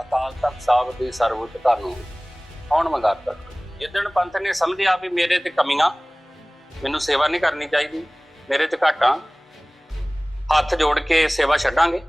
ਅਕਾਲ ਤਖਤ ਸਾਹਿਬ ਦੀ ਸਰਵਉੱਚ ਕਾਨੂੰਨ ਕੌਣ ਮੰਗਾ ਸਕਦਾ ਜਿੱਦਣ ਪੰਥ ਨੇ ਸਮਝਿਆ ਵੀ ਮੇਰੇ ਤੇ ਕਮੀਆਂ, ਮੈਨੂੰ ਸੇਵਾ ਨਹੀਂ ਕਰਨੀ ਚਾਹੀਦੀ, ਮੇਰੇ ਤੇ ਘਾਟਾਂ, ਹੱਥ ਜੋੜ ਕੇ ਸੇਵਾ ਛੱਡਾਂਗੇ।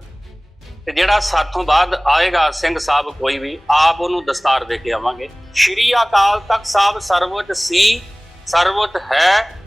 ਤੇ ਜਿਹੜਾ ਸਾਥੋਂ ਬਾਅਦ ਆਏਗਾ ਸਿੰਘ ਸਾਹਿਬ ਕੋਈ ਵੀ, ਆਪ ਉਹਨੂੰ ਦਸਤਾਰ ਦੇ ਕੇ ਆਵਾਂਗੇ। ਸ਼੍ਰੀ ਅਕਾਲ ਤਖਤ ਸਾਹਿਬ ਸਰਵਉੱਚ ਸੀ, ਸਰਵਉੱਚ ਹੈ,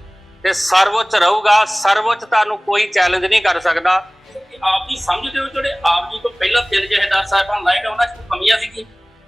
ਤੇ ਸਰਵਉੱਚ ਰਹੂਗਾ ਸਰਵਉੱਚਤਾ ਨੂੰ ਕੋਈ ਚੈਲੰਜ ਨਹੀਂ ਕਰ ਸਕਦਾ। ਕਿ ਆਪ ਜੀ ਸਮਝਦੇ ਹੋ ਜਿਹੜੇ ਆਪ ਜੀ ਤੋਂ ਪਹਿਲਾਂ ਤਿੰਨ ਜਹੇਦਾਰ ਸਾਹਿਬਾਨ ਲਾਏ ਨੇ ਉਹਨਾਂ 'ਚ ਕੋਈ ਕਮੀਆਂ ਸੀ ਕੀ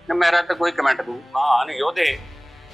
ਮੇਰਾ ਤਾਂ ਕੋਈ ਕਮੈਂਟ ਨਹੀਂ। ਮਹਾਨ ਯੋਧੇ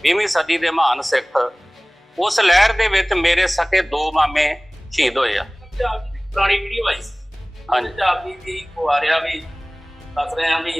20ਵੀਂ ਸਦੀ ਦੇ ਮਹਾਨ ਸਿੱਖ। ਉਸ ਲਹਿਰ ਦੇ ਵਿੱਚ ਮੇਰੇ ਸਕੇ ਦੋ ਮਾਮੇ ਸ਼ਹੀਦ ਹੋਏ ਆ। ਦੀ ਪੁਰਾਣੀ ਵੀਡੀਓ ਆਈ ਸੀ। ਹਾਂਜੀ। ਆਪ ਜੀ ਦੀ ਕੁਆਰਿਆ ਵੀ ਦੱਸ ਰਹੇ ਆ ਵੀ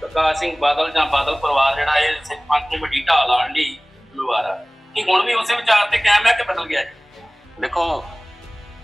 ਪ੍ਰਕਾਸ਼ ਸਿੰਘ ਬਾਦਲ ਜਾਂ ਬਾਦਲ ਪਰਿਵਾਰ ਜਿਹੜਾ ਇਹ ਸਿੱਖ ਪੰਥ ਨੂੰ ਵੱਡੀ ਢਾਲ ਆਉਣ ਲਈ ਲਵਾਰਾ ਕੀ ਹੁਣ ਵੀ ਉਸੇ ਵਿਚਾਰ ਤੇ ਕਾਇਮ ਹੈ ਕਿ ਬਦਲ ਗਿਆ ਜੀ? ਦੇਖੋ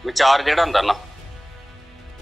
ਵਿਚਾਰ ਜਿਹੜਾ ਹੁੰਦਾ ਨਾ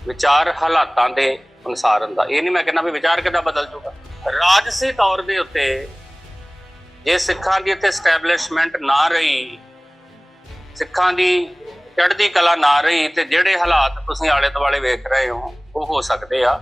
ਵਿਚਾਰ ਹਾਲਾਤਾਂ ਦੇ ਅਨੁਸਾਰ ਹੁੰਦਾ। ਇਹ ਨਹੀਂ ਮੈਂ ਕਹਿੰਦਾ ਵੀ ਵਿਚਾਰ ਕਿੱਦਾਂ ਬਦਲ ਜੂਗਾ। ਰਾਜਸੀ ਤੌਰ ਦੇ ਉੱਤੇ ਜੇ ਸਿੱਖਾਂ ਦੀ ਇੱਥੇ ਸਟੈਬਲਿਸ਼ਮੈਂਟ ਨਾ ਰਹੀ, ਸਿੱਖਾਂ ਦੀ ਚੜ੍ਹਦੀ ਕਲਾ ਨਾ ਰਹੀ ਤੇ ਜਿਹੜੇ ਹਾਲਾਤ ਤੁਸੀਂ ਆਲੇ ਦੁਆਲੇ ਵੇਖ ਰਹੇ ਹੋ, ਉਹ ਹੋ ਸਕਦੇ ਆ।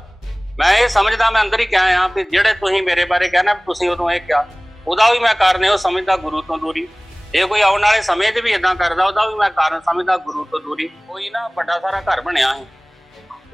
ਮੈਂ ਇਹ ਸਮਝਦਾ, ਮੈਂ ਅੰਦਰ ਹੀ ਕਿਹਾ ਆ ਵੀ ਜਿਹੜੇ ਤੁਸੀਂ ਮੇਰੇ ਬਾਰੇ ਕਹਿਣਾ, ਤੁਸੀਂ ਉਦੋਂ ਇਹ ਕਿਹਾ। ਉਹਦਾ ਵੀ ਮੈਂ ਕਾਰਨ ਇਹੋ ਸਮਝਦਾ ਗੁਰੂ ਤੋਂ ਦੂਰੀ। ਜੇ ਕੋਈ ਆਉਣ ਵਾਲੇ ਸਮੇਂ 'ਚ ਵੀ ਇਦਾਂ ਕਰਦਾ, ਉਹਦਾ ਵੀ ਮੈਂ ਕਾਰਨ ਸਮਝਦਾ ਗੁਰੂ ਤੋਂ ਦੂਰੀ। ਕੋਈ ਨਾ, ਵੱਡਾ ਸਾਰਾ ਘਰ ਬਣਿਆ ਸੀ।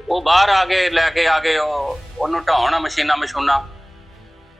ਉਹ ਬਾਹਰ ਆ ਕੇ ਲੈ ਕੇ ਆ ਗਏ ਉਹ ਉਹਨੂੰ ਢਾਉਣ ਮਸ਼ੀਨਾਂ ਮਸ਼ੂਨਾ।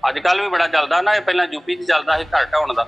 ਅੱਜ ਕੱਲ ਵੀ ਬੜਾ ਚੱਲਦਾ ਨਾ ਇਹ ਪਹਿਲਾਂ ਯੂਪੀ 'ਚ ਚੱਲਦਾ ਸੀ ਘਰ ਢਾਉਣ ਦਾ।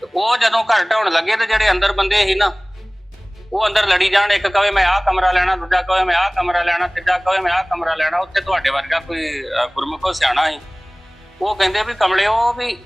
ਤੇ ਉਹ ਜਦੋਂ ਘਰ ਢਾਉਣ ਲੱਗੇ ਤੇ ਜਿਹੜੇ ਅੰਦਰ ਬੰਦੇ ਸੀ ਨਾ ਉਹ ਅੰਦਰ ਲੜੀ ਜਾਣ ਇੱਕ ਕਵੇ ਮੈਂ ਆਹ ਕਮਰਾ ਲੈਣਾ ਦੂਜਾ ਕਵੇ ਮੈਂ ਆਹ ਕਮਰਾ ਲੈਣਾ ਤੀਜਾ ਕਵੇ ਮੈਂ ਆਹ ਕਮਰਾ ਲੈਣਾ ਉੱਥੇ ਤੁਹਾਡੇ ਵਰਗਾ ਕੋਈ ਅਹ, ਗੁਰਮੁਖੋ ਸਿਆਣਾ ਸੀ। ਉਹ ਕਹਿੰਦੇ ਵੀ ਕਮਲਿਓ ਵੀ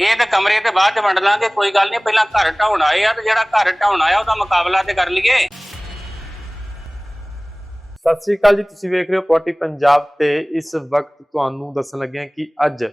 ਇਹ ਤੇ ਕਮਰੇ ਤੇ ਬਾਅਦ ਚ ਵੰਡ ਲਾਂਗੇ ਕੋਈ ਗੱਲ ਨਹੀਂ ਪਹਿਲਾਂ ਘਰ ਢਾਉਣ ਆਏ ਆ ਤੇ ਜਿਹੜਾ ਘਰ ਢਾਉਣ ਆਇਆ ਉਹਦਾ ਮੁਕਾਬਲਾ ਤੇ ਕਰ ਲਈਏ। ਸਤਿ ਸ੍ਰੀ ਅਕਾਲ ਜੀ, ਤੁਸੀਂ ਵੇਖ ਰਹੇ ਹੋ ਪੋਟੀ ਪੰਜਾਬ ਤੇ ਇਸ ਵਕਤ ਤੁਹਾਨੂੰ ਦੱਸਣ ਲੱਗੇ ਹਾਂ ਕਿ ਅੱਜ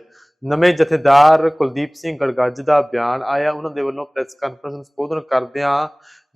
ਨਵੇਂ ਜਥੇਦਾਰ ਕੁਲਦੀਪ ਸਿੰਘ ਗੜਗੱਜ ਦਾ ਬਿਆਨ ਆਇਆ। ਉਹਨਾਂ ਦੇ ਵੱਲੋਂ ਪ੍ਰੈਸ ਕਾਨਫਰੰਸ ਨੂੰ ਸੰਬੋਧਨ ਕਰਦਿਆਂ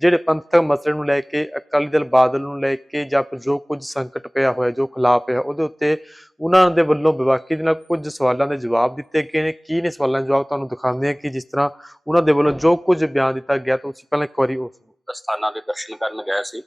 ਜਿਹੜੇ ਪੰਥਕ ਮਸਲੇ ਨੂੰ ਲੈ ਕੇ, ਅਕਾਲੀ ਦਲ ਬਾਦਲ ਨੂੰ ਲੈ ਕੇ ਜਾਂ ਜੋ ਕੁਝ ਸੰਕਟ ਪਿਆ ਹੋਇਆ, ਜੋ ਖਿਲਾਫ ਪਿਆ, ਉਹਦੇ ਉੱਤੇ ਉਹਨਾਂ ਦੇ ਵੱਲੋਂ ਵਿਵਾਕੀ ਦੇ ਨਾਲ ਕੁਝ ਸਵਾਲਾਂ ਦੇ ਜਵਾਬ ਦਿੱਤੇ ਗਏ ਨੇ। ਕੀ ਨੇ ਸਵਾਲਾਂ ਦੇ ਜਵਾਬ, ਤੁਹਾਨੂੰ ਦਿਖਾਉਂਦੇ ਹਾਂ ਕਿ ਜਿਸ ਤਰ੍ਹਾਂ ਉਹਨਾਂ ਦੇ ਵੱਲੋਂ ਜੋ ਕੁਝ ਬਿਆਨ ਦਿੱਤਾ ਗਿਆ, ਤਾਂ ਉਸ ਪਹਿਲਾਂ ਇੱਕ ਵਾਰੀ ਉਸ ਸਥਾਨਾਂ ਦੇ ਦਰਸ਼ਨ ਕਰਨ ਗਏ ਸੀ।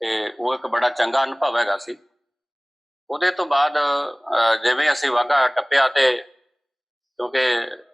ਤੇ ਉਹ ਇੱਕ ਬੜਾ ਚੰਗਾ ਅਨੁਭਵ ਹੈਗਾ ਸੀ। ਉਹਦੇ ਤੋਂ ਬਾਅਦ ਜਿਵੇਂ ਅਸੀਂ ਵਾਗਾ ਟੱਪਿਆ ਤੇ ਕਿਉਂਕਿ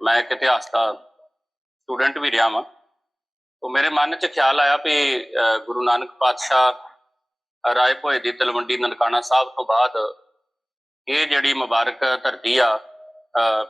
ਮੈਂ ਇੱਕ ਇਤਿਹਾਸ ਦਾ ਸਟੂਡੈਂਟ ਵੀ ਰਿਹਾ ਵਾਂ ਤਾਂ ਮੇਰੇ ਮਨ 'ਚ ਖਿਆਲ ਆਇਆ ਵੀ ਗੁਰੂ ਨਾਨਕ ਪਾਤਸ਼ਾਹ ਰਾਏ ਭੋਏ ਦੀ ਤਲਵੰਡੀ ਨਨਕਾਣਾ ਸਾਹਿਬ ਤੋਂ ਬਾਅਦ ਇਹ ਜਿਹੜੀ ਮੁਬਾਰਕ ਧਰਤੀ ਆ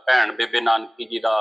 ਭੈਣ ਬੇਬੇ ਨਾਨਕੀ ਜੀ ਦਾ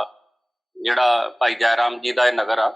ਜਿਹੜਾ ਭਾਈ ਜੈ ਰਾਮ ਜੀ ਦਾ ਇਹ ਨਗਰ ਆ,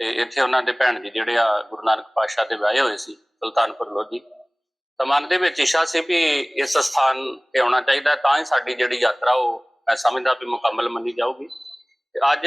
ਤੇ ਇੱਥੇ ਉਹਨਾਂ ਦੇ ਭੈਣ ਜੀ ਜਿਹੜੇ ਆ ਗੁਰੂ ਨਾਨਕ ਪਾਤਸ਼ਾਹ ਦੇ ਵਿਆਹੇ ਹੋਏ ਸੀ। ਸੁਲਤਾਨਪੁਰ ਲੋਧੀ। ਤਾਂ ਮਨ ਦੇ ਵਿੱਚ ਇੱਛਾ ਸੀ ਵੀ ਇਸ ਸਥਾਨ ਤੇ ਆਉਣਾ ਚਾਹੀਦਾ, ਤਾਂ ਹੀ ਸਾਡੀ ਜਿਹੜੀ ਯਾਤਰਾ, ਉਹ ਮੈਂ ਸਮਝਦਾ ਵੀ ਮੁਕੰਮਲ ਮੰਨੀ ਜਾਊਗੀ। ਤੇ ਅੱਜ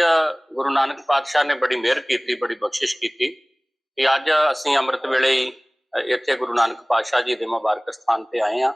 ਗੁਰੂ ਨਾਨਕ ਪਾਤਸ਼ਾਹ ਨੇ ਬੜੀ ਮਿਹਰ ਕੀਤੀ, ਬੜੀ ਬਖਸ਼ਿਸ਼ ਕੀਤੀ ਕਿ ਅੱਜ ਅਸੀਂ ਅੰਮ੍ਰਿਤ ਵੇਲੇ ਹੀ ਇੱਥੇ ਗੁਰੂ ਨਾਨਕ ਪਾਤਸ਼ਾਹ ਜੀ ਦੇ ਮੁਬਾਰਕ ਸਥਾਨ ਤੇ ਆਏ ਆ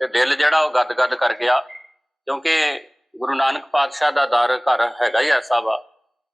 ਤੇ ਦਿਲ ਜਿਹੜਾ ਉਹ ਗੱਦ ਗੱਦ ਕਰ ਗਿਆ, ਕਿਉਂਕਿ ਗੁਰੂ ਨਾਨਕ ਪਾਤਸ਼ਾਹ ਦਾ ਦਰ ਘਰ ਹੈਗਾ ਹੀ ਐਸਾ ਵਾ।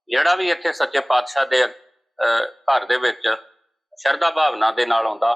ਜਿਹੜਾ ਵੀ ਇੱਥੇ ਸੱਚੇ ਪਾਤਸ਼ਾਹ ਦੇ ਘਰ ਦੇ ਵਿੱਚ ਸ਼ਰਧਾ ਭਾਵਨਾ ਦੇ ਨਾਲ ਆਉਂਦਾ।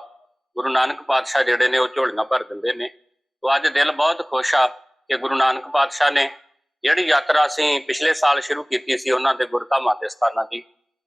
ਗੁਰੂ ਨਾਨਕ ਪਾਤਸ਼ਾਹ ਜਿਹੜੇ ਨੇ ਉਹ ਝੋਲੀਆਂ ਭਰ ਦਿੰਦੇ ਨੇ। ਤੋਂ ਅੱਜ ਦਿਲ ਬਹੁਤ ਖੁਸ਼ ਆ ਕਿ ਗੁਰੂ ਨਾਨਕ ਪਾਤਸ਼ਾਹ ਨੇ ਜਿਹੜੀ ਯਾਤਰਾ ਅਸੀਂ ਪਿਛਲੇ ਸਾਲ ਸ਼ੁਰੂ ਕੀਤੀ ਸੀ ਉਹਨਾਂ ਦੇ ਗੁਰਧਾਮਾਂ ਦੇ ਸਥਾਨਾਂ ਦੀ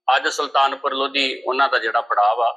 ਅੱਜ ਸੁਲਤਾਨਪੁਰ ਲੋਧੀ ਉਹਨਾਂ ਦਾ ਜਿਹੜਾ ਪੜਾਅ ਵਾ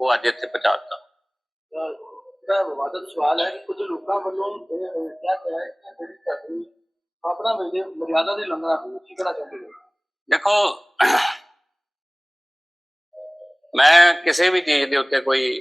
ਉਹ ਅੱਜ ਇੱਥੇ ਪਹੁੰਚਾਤਾ ਜਿਹੜਾ ਵਿਵਾਦਤ ਸਵਾਲ ਹੈ ਕਿ ਕੁਝ ਲੋਕਾਂ ਵੱਲੋਂ ਇਹ ਇਹ ਕਿਹਾ ਗਿਆ ਹੈ ਕਿ ਜਿਹੜੀ ਧਰਤੀ ਆਪਣਾ ਵੇਲੇ ਮਰਿਆਦਾ ਦੇ ਲੰਘਣਾ ਚਾਹੁੰਦੇ ਦੇਖੋ ਮੈਂ ਕਿਸੇ ਵੀ ਚੀਜ਼ ਦੇ ਉੱਤੇ ਕੋਈ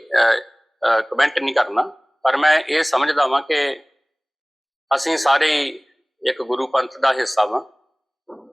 ਕਮੈਂਟ ਨਹੀਂ ਕਰਨਾ, ਪਰ ਮੈਂ ਇਹ ਸਮਝਦਾ ਵਾਂ ਕਿ ਅਸੀਂ ਸਾਰੇ ਹੀ ਇੱਕ ਗੁਰੂ ਪੰਥ ਦਾ ਹਿੱਸਾ ਵਾਂ।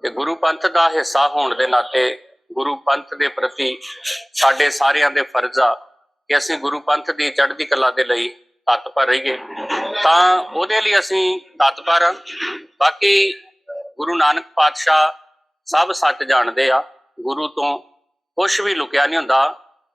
ਤੇ ਗੁਰੂ ਪੰਥ ਦਾ ਹਿੱਸਾ ਹੋਣ ਦੇ ਨਾਤੇ ਗੁਰੂ ਪੰਥ ਦੇ ਪ੍ਰਤੀ ਸਾਡੇ ਸਾਰਿਆਂ ਦੇ ਫਰਜ਼ ਆ ਕਿ ਅਸੀਂ ਗੁਰੂ ਪੰਥ ਦੀ ਚੜ੍ਹਦੀ ਕਲਾ ਦੇ ਲਈ ਤਤਪਰ ਰਹੀਏ। ਤਾਂ ਉਹਦੇ ਲਈ ਅਸੀਂ ਤਤਪਰ ਹਾਂ ਬਾਕੀ ਗੁਰੂ ਨਾਨਕ ਪਾਤਸ਼ਾਹ ਸਭ ਸੱਚ ਜਾਣਦੇ ਆ। ਗੁਰੂ ਤੋਂ ਕੁਛ ਵੀ ਲੁਕਿਆ ਨਹੀਂ ਹੁੰਦਾ।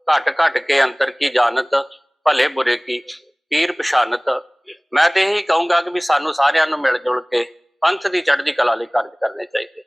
ਘਟ ਘਟ ਕੇ ਅੰਤਰ ਕੀ ਜਾਣਤ ਭਲੇ ਬੁਰੇ ਕੀ ਪੀਰ ਪਛਾਨਤ ਮੈਂ ਤੇ ਇਹੀ ਕਹੂੰਗਾ ਕਿ ਵੀ ਸਾਨੂੰ ਸਾਰਿਆਂ ਨੂੰ ਮਿਲ ਜੁਲ ਕੇ ਪੰਥ ਦੀ ਚੜ੍ਹਦੀ ਕਲਾ ਲਈ ਕਾਰਜ ਕਰਨੇ ਚਾਹੀਦੇ।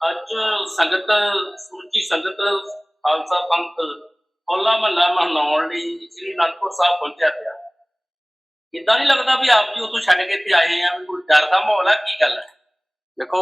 ਅੱਜ ਸੰਗਤ ਸੂਚੀ ਸੰਗਤ ਖਾਲਸਾ ਪੰਥ ਹੋਲਾ ਮਹੱਲਾ ਮਨਾਉਣ ਲਈ ਸ੍ਰੀ ਅਨੰਦਪੁਰ ਸਾਹਿਬ ਪਹੁੰਚਿਆ ਪਿਆ। ਇਦਾਂ ਨਹੀਂ ਲੱਗਦਾ ਵੀ ਆਪ ਜੀ ਉਤੋਂ ਛੱਡ ਕੇ ਇੱਥੇ ਆਏ ਆ ਵੀ ਕੋਈ ਡਰ ਦਾ ਮਾਹੌਲ ਹੈ ਕੀ ਗੱਲ ਹੈ? ਦੇਖੋ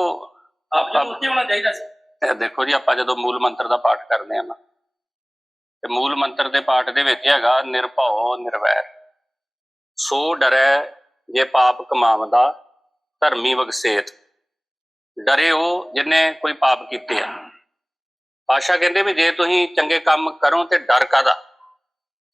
ਆਪ ਜੀ ਉੱਥੇ ਹੋਣਾ ਚਾਹੀਦਾ ਸੀ। ਦੇਖੋ ਜੀ, ਆਪਾਂ ਜਦੋਂ ਮੂਲ ਮੰਤਰ ਦਾ ਪਾਠ ਕਰਦੇ ਆ ਨਾ, ਤੇ ਮੂਲ ਮੰਤਰ ਦੇ ਪਾਠ ਦੇ ਵਿੱਚ ਹੈਗਾ, ਨਿਰਭਉ, ਨਿਰਵੈਰ। ਸੋ ਡਰੈ ਜੇ ਪਾਪ ਕਮਾਵਦਾ, ਧਰਮੀ ਵਗਸੇਤ। ਡਰੇ ਉਹ ਜਿਨੇ ਕੋਈ ਪਾਪ ਕੀਤੇ ਆ। ਪਾਸ਼ਾ ਕਹਿੰਦੇ ਵੀ ਜੇ ਤੁਸੀਂ ਚੰਗੇ ਕੰਮ ਕਰੋ ਤੇ ਡਰ ਕਾਦਾ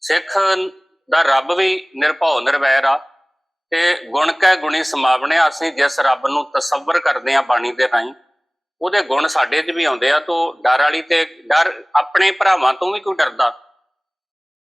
ਸਿੱਖ ਦਾ ਰੱਬ ਵੀ ਨਿਰਭਉ, ਨਿਰਵੈਰ ਆ। ਤੇ ਗੁਣ ਕੈ ਗੁਣੀ ਸਮਾਵਣੇ, ਅਸੀਂ ਜਿਸ ਰੱਬ ਨੂੰ ਤਸੱਵਰ ਕਰਦੇ ਆ ਬਾਣੀ ਦੇ ਰਾਹੀਂ ਉਹਦੇ ਗੁਣ ਸਾਡੇ 'ਚ ਵੀ ਆਉਂਦੇ ਆ, ਤੋਂ ਡਰ ਵਾਲੀ ਤੇ ਡਰ ਆਪਣੇ ਭਰਾਵਾਂ ਤੋਂ ਵੀ ਕੋਈ ਡਰਦਾ?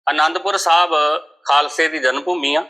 ਆਨੰਦਪੁਰ ਸਾਹਿਬ ਖਾਲਸੇ ਦੀ ਜਨਮ ਭੂਮੀ ਆ।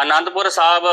ਆਨੰਦਪੁਰ ਸਾਹਿਬ,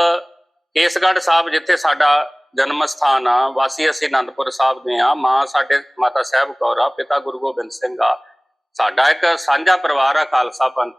ਕੇਸਗੜ੍ਹ ਸਾਹਿਬ ਜਿੱਥੇ ਸਾਡਾ ਜਨਮ ਸਥਾਨ ਆ, ਵਾਸੀ ਅਸੀਂ ਆਨੰਦਪੁਰ ਸਾਹਿਬ ਦੇ ਆ। ਮਾਂ ਸਾਡੇ, ਮਾਤਾ ਸਾਹਿਬ ਕੌਰ ਆ, ਪਿਤਾ ਗੁਰੂ ਗੋਬਿੰਦ ਸਿੰਘ ਆ। ਸਾਡਾ ਇੱਕ ਸਾਂਝਾ ਪਰਿਵਾਰ ਆ ਖਾਲਸਾ ਪੰਥ।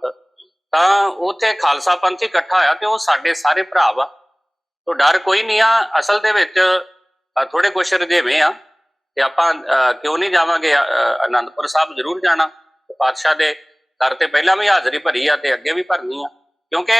ਤਾਂ ਉੱਥੇ ਖਾਲਸਾ ਪੰਥ ਹੀ ਇਕੱਠਾ ਹੋਇਆ ਤੇ ਉਹ ਸਾਡੇ ਸਾਰੇ ਭਰਾ ਵਾ। ਤੋਂ ਡਰ ਕੋਈ ਨਹੀਂ ਆ, ਅਸਲ ਦੇ ਵਿੱਚ ਥੋੜੇ ਕੁਛ ਰਜੇਵੇਂ ਆ ਤੇ ਆਪਾਂ ਕਿਉਂ ਨਹੀਂ ਜਾਵਾਂਗੇ ਆਨੰਦਪੁਰ ਸਾਹਿਬ ਜ਼ਰੂਰ ਜਾਣਾ। ਪਾਤਸ਼ਾਹ ਦੇ ਦਰ ਤੇ ਪਹਿਲਾਂ ਵੀ ਹਾਜ਼ਰੀ ਭਰੀ ਆ ਤੇ ਅੱਗੇ ਵੀ ਭਰਨੀ ਆ। ਕਿਉਂਕਿ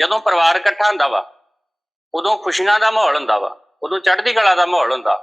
ਜਦੋਂ ਪਰਿਵਾਰ ਇਕੱਠਾ ਹੁੰਦਾ ਵਾ ਉਦੋਂ ਖੁਸ਼ੀਆਂ ਦਾ ਮਾਹੌਲ ਹੁੰਦਾ ਵਾ ਉਦੋਂ ਚੜ੍ਹਦੀ ਕਲਾ ਦਾ ਮਾਹੌਲ ਹੁੰਦਾ।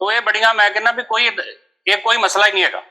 ਤੋਂ ਇਹ ਬੜੀਆਂ ਮੈਂ ਕਹਿੰਦਾ ਵੀ ਕੋਈ ਇਹ ਕੋਈ ਮਸਲਾ ਹੀ ਨਹੀਂ ਹੈਗਾ।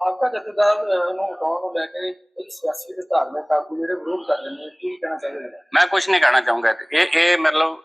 ਆਪਕਾ ਜਥੇਦਾਰ ਨੂੰ ਹਟਾਉਣ ਨੂੰ ਲੈ ਕੇ ਇੱਕ ਸਿਆਸੀ ਤੇ ਧਾਰਮਿਕ ਆਗੂ ਜਿਹੜੇ ਵਿਰੋਧ ਕਰ ਰਹੇ ਨੇ ਕੀ ਕਹਿਣਾ ਚਾਹੁੰਦੇ ਨੇ? ਮੈਂ ਕੁਝ ਨਹੀਂ ਕਹਿਣਾ ਚਾਹੂੰਗਾ। ਇਹ ਇਹ ਮਤਲਬ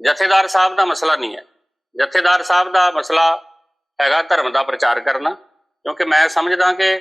ਜਥੇਦਾਰ ਸਾਹਿਬ ਦਾ ਮਸਲਾ ਨਹੀਂ ਹੈ। ਜਥੇਦਾਰ ਸਾਹਿਬ ਦਾ ਮਸਲਾ ਹੈਗਾ ਧਰਮ ਦਾ ਪ੍ਰਚਾਰ ਕਰਨਾ, ਕਿਉਂਕਿ ਮੈਂ ਸਮਝਦਾ ਕਿ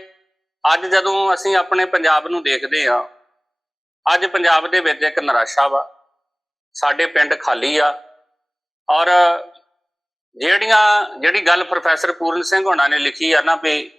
ਅੱਜ ਜਦੋਂ ਅਸੀਂ ਆਪਣੇ ਪੰਜਾਬ ਨੂੰ ਦੇਖਦੇ ਹਾਂ, ਅੱਜ ਪੰਜਾਬ ਦੇ ਵਿੱਚ ਇੱਕ ਨਿਰਾਸ਼ਾ ਵਾ। ਸਾਡੇ ਪਿੰਡ ਖਾਲੀ ਆ ਔਰ ਜਿਹੜੀਆਂ, ਜਿਹੜੀ ਗੱਲ ਪ੍ਰੋਫੈਸਰ ਪੂਰਨ ਸਿੰਘ ਹੋਣਾ ਨੇ ਲਿਖੀ ਆ ਨਾ ਵੀ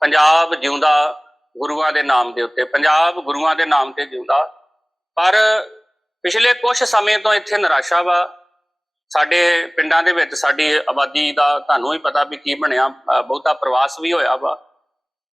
ਪੰਜਾਬ ਜਿਉਂਦਾ ਗੁਰੂਆਂ ਦੇ ਨਾਮ ਦੇ ਉੱਤੇ, ਪੰਜਾਬ ਗੁਰੂਆਂ ਦੇ ਨਾਮ ਤੇ ਜਿਉਂਦਾ, ਪਰ ਪਿਛਲੇ ਕੁਝ ਸਮੇਂ ਤੋਂ ਇੱਥੇ ਨਿਰਾਸ਼ਾ ਵਾ। ਸਾਡੇ ਪਿੰਡਾਂ ਦੇ ਵਿੱਚ ਸਾਡੀ ਆਬਾਦੀ ਦਾ ਤੁਹਾਨੂੰ ਹੀ ਪਤਾ ਵੀ ਕੀ ਬਣਿਆ ਬਹੁਤਾ ਪ੍ਰਵਾਸ ਵੀ ਹੋਇਆ ਵਾ।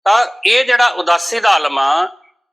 ਤਾਂ ਇਹ ਜਿਹੜਾ ਉਦਾਸੀ ਦਾ ਆਲਮ ਆ,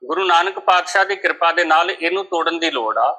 ਗੁਰੂ ਨਾਨਕ ਪਾਤਸ਼ਾਹ ਦੀ ਕਿਰਪਾ ਦੇ ਨਾਲ ਇਹਨੂੰ ਤੋੜਨ ਦੀ ਲੋੜ ਆ।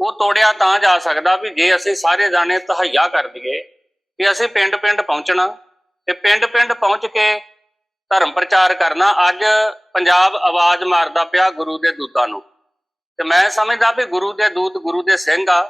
ਉਹ ਤੋੜਿਆ ਤਾਂ ਜਾ ਸਕਦਾ ਵੀ ਜੇ ਅਸੀਂ ਸਾਰੇ ਜਾਣੇ ਤਹਈਆ ਕਰ ਦਈਏ ਕਿ ਅਸੀਂ ਪਿੰਡ-ਪਿੰਡ ਪਹੁੰਚਣਾ, ਤੇ ਪਿੰਡ-ਪਿੰਡ ਪਹੁੰਚ ਕੇ ਧਰਮ ਪ੍ਰਚਾਰ ਕਰਨਾ, ਅੱਜ ਪੰਜਾਬ ਆਵਾਜ਼ ਮਾਰਦਾ ਪਿਆ ਗੁਰੂ ਦੇ ਦੂਤਾਂ ਨੂੰ। ਤੇ ਮੈਂ ਸਮਝਦਾ ਵੀ ਗੁਰੂ ਦੇ ਦੂਤ, ਗੁਰੂ ਦੇ ਸਿੰਘ ਆ,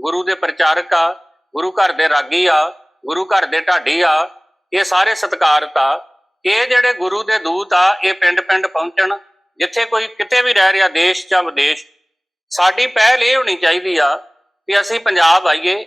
ਗੁਰੂ ਦੇ ਪ੍ਰਚਾਰਕ ਆ, ਗੁਰੂ ਘਰ ਦੇ ਰਾਗੀ ਆ, ਗੁਰੂ ਘਰ ਦੇ ਢਾਡੀ ਆ, ਇਹ ਸਾਰੇ ਸਤਿਕਾਰਤ ਆ ਇਹ ਜਿਹੜੇ ਗੁਰੂ ਦੇ ਦੂਤ ਆ, ਇਹ ਪਿੰਡ-ਪਿੰਡ ਪਹੁੰਚਣ, ਜਿੱਥੇ ਕੋਈ ਕਿਤੇ ਵੀ ਰਹਿ ਰਿਹਾ, ਦੇਸ਼ ਜਾਂ ਵਿਦੇਸ਼, ਸਾਡੀ ਪਹਿਲ ਇਹ ਹੋਣੀ ਚਾਹੀਦੀ ਆ ਕਿ ਅਸੀਂ ਪੰਜਾਬ ਆਈਏ,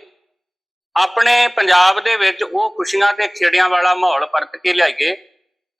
ਆਪਣੇ ਪੰਜਾਬ ਦੇ ਵਿੱਚ ਉਹ ਖੁਸ਼ੀਆਂ ਤੇ ਖੇੜਿਆਂ ਵਾਲਾ ਮਾਹੌਲ ਪਰਤ ਕੇ ਲਿਆਈਏ,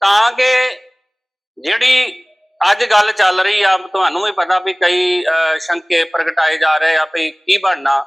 ਤਾਂ ਕਿ ਜਿਹੜੀ ਅੱਜ ਗੱਲ ਚੱਲ ਰਹੀ ਆ ਤੁਹਾਨੂੰ ਵੀ ਪਤਾ ਵੀ ਕਈ ਸ਼ੰਕੇ ਪ੍ਰਗਟਾਏ ਜਾ ਰਹੇ ਆ ਵੀ ਕੀ ਬਣਨਾ।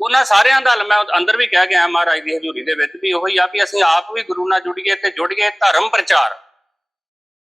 ਉਹਨਾਂ ਸਾਰਿਆਂ ਦਾ ਮੈਂ ਅੰਦਰ ਵੀ ਕਹਿ ਗਿਆ ਮਹਾਰਾਜ ਦੀ ਹਜ਼ੂਰੀ ਦੇ ਵਿੱਚ ਵੀ ਉਹੀ ਆ ਵੀ ਅਸੀਂ ਆਪ ਵੀ ਗੁਰੂ ਨਾਲ ਜੁੜੀਏ ਤੇ ਜੁੜੀਏ ਧਰਮ ਪ੍ਰਚਾਰ।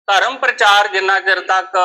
ਧਰਮ ਪ੍ਰਚਾਰ ਜਿੰਨਾ ਚਿਰ ਤੱਕ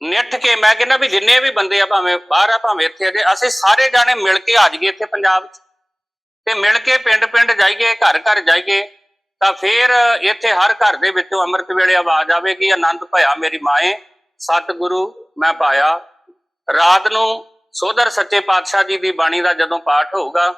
ਨਿੱਠ ਕੇ ਮੈਂ ਕਹਿੰਦਾ ਵੀ ਜਿੰਨੇ ਵੀ ਬੰਦੇ ਆ ਭਾਵੇਂ ਬਾਹਰ ਆ ਭਾਵੇਂ ਇੱਥੇ ਆ, ਅਸੀਂ ਸਾਰੇ ਜਾਣੇ ਮਿਲ ਕੇ ਆ ਜਾਈਏ ਇੱਥੇ ਪੰਜਾਬ 'ਚ ਤੇ ਮਿਲ ਕੇ ਪਿੰਡ-ਪਿੰਡ ਜਾਈਏ ਘਰ-ਘਰ ਜਾਈਏ ਤਾਂ ਫਿਰ ਇੱਥੇ ਹਰ ਘਰ ਦੇ ਵਿੱਚੋਂ ਅੰਮ੍ਰਿਤ ਵੇਲੇ ਆਵਾਜ਼ ਆਵੇਗੀ ਆਨੰਦ ਭਇਆ ਮੇਰੀ ਮਾਏ, ਸਤਿਗੁਰੂ ਮੈਂ ਪਾਇਆ। ਰਾਤ ਨੂੰ ਸੋਦਰ ਸੱਚੇ ਪਾਤਸ਼ਾਹ ਜੀ ਦੀ ਬਾਣੀ ਦਾ ਜਦੋਂ ਪਾਠ ਹੋਊਗਾ,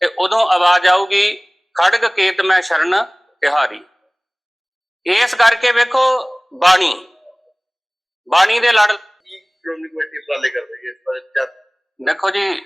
ਤੇ ਉਦੋਂ ਆਵਾਜ਼ ਆਊਗੀ, ਖੜਗ ਕੇਤ ਮੈਂ ਸ਼ਰਨ ਤਿਹਾਰੀ। ਇਸ ਕਰਕੇ ਵੇਖੋ ਬਾਣੀ ਬਾਣੀ ਦੇ ਲੜ ਸ਼੍ਰੋਮਣੀ ਕਮੇਟੀ ਉਪਰਾਲੇ ਕਰ ਰਹੀ ਹੈ ਇਸ ਬਾਰੇ ਦੇਖੋ ਜੀ,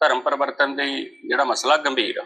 ਧਰਮ ਪਰਿਵਰਤਨ ਦੀ ਜਿਹੜਾ ਮਸਲਾ ਗੰਭੀਰ ਆ।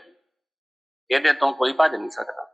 ਇਹਦੇ ਤੋਂ ਕੋਈ ਭੱਜ ਨਹੀਂ ਸਕਦਾ।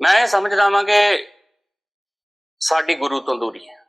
ਮੈਂ ਇਹ ਸਮਝਦਾ ਵਾਂ ਕਿ ਸਾਡੀ ਗੁਰੂ ਤੋਂ ਦੂਰੀ ਹੈ।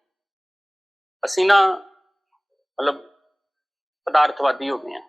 ਅਸੀਂ ਨਾ ਮਤਲਬ ਪਦਾਰਥਵਾਦੀ ਹੋ ਗਏ ਆ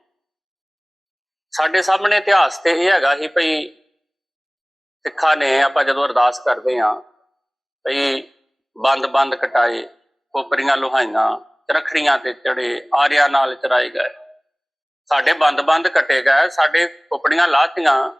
ਸਾਡੇ ਸਾਹਮਣੇ ਇਤਿਹਾਸ ਤੇ ਇਹ ਹੈਗਾ ਸੀ ਭਈ ਸਿੱਖਾਂ ਨੇ ਆਪਾਂ ਜਦੋਂ ਅਰਦਾਸ ਕਰਦੇ ਆ ਭਈ ਬੰਦ-ਬੰਦ ਕਟਾਏ ਕੋਪਰੀਆਂ ਲੋਹਾਈਆਂ, ਚਰਖੜੀਆਂ ਤੇ ਚੜੇ, ਆਰਿਆਂ ਨਾਲ ਚਰਾਏ ਗਏ। ਸਾਡੇ ਬੰਦ-ਬੰਦ ਕੱਟੇ ਗਏ, ਸਾਡੇ ਕੋਪੜੀਆਂ ਲਾਤੀਆਂ।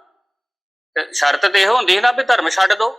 ਤੇ ਸ਼ਰਤ ਤੇ ਇਹ ਹੁੰਦੀ ਨਾ ਵੀ ਧਰਮ ਛੱਡ ਦੋ।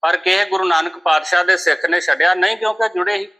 ਪਰ ਕਿਸੇ ਗੁਰੂ ਨਾਨਕ ਪਾਤਸ਼ਾਹ ਦੇ ਸਿੱਖ ਨੇ ਛੱਡਿਆ, ਨਹੀਂ ਕਿਉਂਕਿ ਜੁੜੇ ਹੀ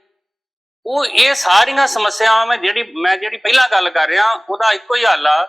ਉਹ ਇਹ ਸਾਰੀਆਂ ਸਮੱਸਿਆਵਾਂ ਮੈਂ ਜਿਹੜੀ ਮੈਂ ਜਿਹੜੀ ਪਹਿਲਾਂ ਗੱਲ ਕਰ ਰਿਹਾ, ਉਹਦਾ ਇੱਕੋ ਹੀ ਹੱਲ ਆ,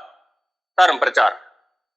ਧਰਮ ਪ੍ਰਚਾਰ।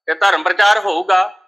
ਤੇ ਧਰਮ ਪ੍ਰਚਾਰ ਹੋਊਗਾ।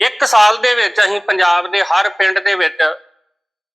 ਇੱਕ ਸਾਲ ਦੇ ਵਿੱਚ ਅਸੀਂ ਪੰਜਾਬ ਦੇ ਹਰ ਪਿੰਡ ਦੇ ਵਿੱਚ,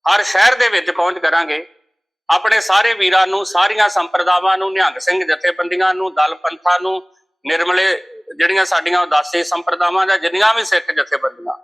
ਹਰ ਸ਼ਹਿਰ ਦੇ ਵਿੱਚ ਪਹੁੰਚ ਕਰਾਂਗੇ। ਆਪਣੇ ਸਾਰੇ ਵੀਰਾਂ ਨੂੰ, ਸਾਰੀਆਂ ਸੰਪਰਦਾਵਾਂ ਨੂੰ, ਨਿਹੰਗ ਸਿੰਘ ਜਥੇਬੰਦੀਆਂ ਨੂੰ, ਦਲ ਪੰਥਾਂ ਨੂੰ, ਨਿਰਮਲੇ ਜਿਹੜੀਆਂ ਸਾਡੀਆਂ ਉਦਾਸੀ ਸੰਪਰਦਾਵਾਂ ਦਾ ਜਿੰਨੀਆਂ ਵੀ ਸਿੱਖ ਜਥੇਬੰਦੀਆਂ।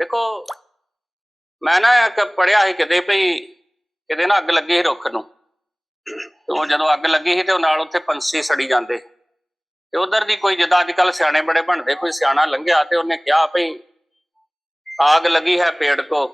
ਦੇਖੋ, ਮੈਂ ਨਾ ਇੱਕ ਪੜਿਆ ਸੀ ਕਿਤੇ ਭਈ ਕਿਤੇ ਨਾ ਅੱਗ ਲੱਗੀ ਸੀ ਰੁੱਖ ਨੂੰ। ਉਹ ਜਦੋਂ ਅੱਗ ਲੱਗੀ ਸੀ ਤੇ ਉਹ ਨਾਲ ਉੱਥੇ ਪੰਛੀ ਸੜੀ ਜਾਂਦੇ ਤੇ ਉਧਰ ਦੀ ਕੋਈ ਜਿੱਦਾਂ ਅੱਜ ਕੱਲ ਸਿਆਣੇ ਬੜੇ ਬਣਦੇ, ਕੋਈ ਸਿਆਣਾ ਲੰਘਿਆ ਤੇ ਉਹਨੇ ਕਿਹਾ ਭਈ ਆਗ ਲੱਗੀ ਹੈ ਪੇੜ ਕੋ,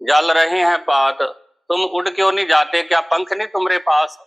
ਜਲ ਰਹੇ ਹੈ ਪਾਤ। तुम उड़ क्यों नहीं जाते क्या पंख नहीं तुम्हारे पास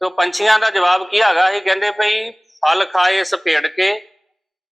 तो पंछियां ਦਾ ਜਵਾਬ ਕੀ ਹੈਗਾ ਇਹ ਕਹਿੰਦੇ ਭਈ ਫਲ ਖਾਏ ਇਸ ਪੇੜ ਕੇ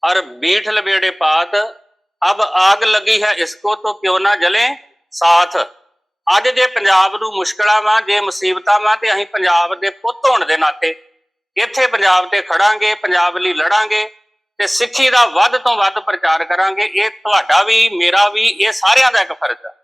और बीठ लबेड़े पात अब आग लगी है इसको तो क्यों ना जले ਸਾਥ ਅੱਜ ਜੇ ਪੰਜਾਬ ਨੂੰ ਮੁਸ਼ਕਲਾਂ ਵਾਂ ਜੇ ਮੁਸੀਬਤਾਂ ਵਾਂ ਤੇ ਅਸੀਂ ਪੰਜਾਬ ਦੇ ਪੁੱਤ ਹੋਣ ਦੇ ਨਾਤੇ ਇੱਥੇ ਪੰਜਾਬ ਤੇ ਖੜਾਂਗੇ ਪੰਜਾਬ ਲਈ ਲੜਾਂਗੇ ਤੇ ਸਿੱਖੀ ਦਾ ਵੱਧ ਤੋਂ ਵੱਧ ਪ੍ਰਚਾਰ ਕਰਾਂਗੇ ਇਹ ਤੁਹਾਡਾ ਵੀ ਮੇਰਾ ਵੀ ਇਹ ਸਾਰਿਆਂ ਦਾ ਇੱਕ ਫਰਜ਼ ਹੈ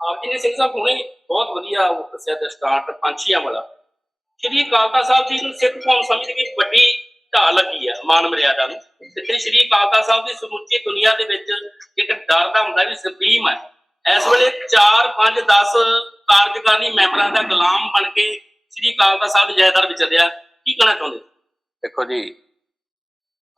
ਆਪ ਜੀ ਨੇ ਸਿੰਘ ਸਾਹਿਬ ਹੁਣੇ? ਬਹੁਤ ਵਧੀਆ ਉਹ ਦੱਸਿਆ ਤੇ ਸਟਾਰਟ ਪੰਛੀਆਂ ਵਾਲਾ। ਸ਼੍ਰੀ ਅਕਾਲ ਸਾਹਿਬ ਜੀ ਨੂੰ ਸਿੱਖ ਕੌਮ ਸਮਝ ਕੇ ਵੱਡੀ ਢਾਲ ਲੱਗੀ ਆ ਮਾਨ ਮਰਿਆਦਾ ਨੂੰ। ਤੇ ਸ਼੍ਰੀ ਅਕਾਲ ਸਾਹਿਬ ਦੀ ਸਮੁੱਚੀ ਦੁਨੀਆ ਦੇ ਵਿੱਚ ਇੱਕ ਡਰ ਦਾ ਹੁੰਦਾ ਵੀ ਸੁਪਰੀਮ ਹੈ ਇਸ ਵੇਲੇ 4 5 10 ਕਾਰਜਕਾਰਨੀ ਮੈਂਬਰਾਂ ਦਾ ਗੁਲਾਮ ਬਣ ਕੇ ਸ਼੍ਰੀ ਅਕਾਲ ਸਾਹਿਬ ਦੇ ਵਿਚਰਿਆ ਕੀ ਕਹਿਣਾ ਚਾਹੁੰਦੇ? ਦੇਖੋ ਜੀ,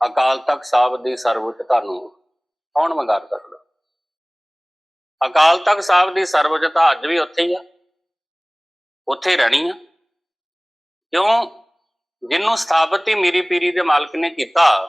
ਅਕਾਲ ਤਖਤ ਸਾਹਿਬ ਦੀ ਸਰਵਉੱਚਤਾ ਨੂੰ ਕੌਣ ਮੰਗਾਰ ਸਕਦਾ ਅਕਾਲ ਤਖਤ ਸਾਹਿਬ ਦੀ ਸਰਵਉੱਚਤਾ ਅੱਜ ਵੀ ਉੱਥੇ ਹੀ ਆ। ਉੱਥੇ ਰਹਿਣੀ ਆ। ਕਿਉਂ? ਜਿਹਨੂੰ ਸਥਾਪਿਤ ਹੀ ਮੀਰੀ ਪੀਰੀ ਦੇ ਮਾਲਕ ਨੇ ਕੀਤਾ।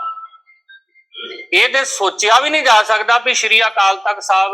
ਇਹ ਤੇ ਸੋਚਿਆ ਵੀ ਨਹੀਂ ਜਾ ਸਕਦਾ ਵੀ ਸ਼੍ਰੀ ਅਕਾਲ ਤਖਤ ਸਾਹਿਬ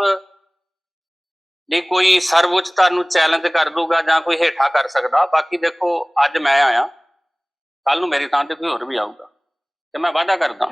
ਦੀ ਕੋਈ ਸਰਵਉੱਚਤਾ ਨੂੰ ਚੈਲੰਜ ਕਰ ਦੂਗਾ ਜਾਂ ਕੋਈ ਹੇਠਾਂ ਕਰ ਸਕਦਾ। ਬਾਕੀ ਦੇਖੋ, ਅੱਜ ਮੈਂ ਆਇਆ। ਕੱਲ ਨੂੰ ਮੇਰੀ ਥਾਂ ਤੇ ਕੋਈ ਹੋਰ ਵੀ ਆਊਗਾ। ਤੇ ਮੈਂ ਵਾਅਦਾ ਕਰਦਾ।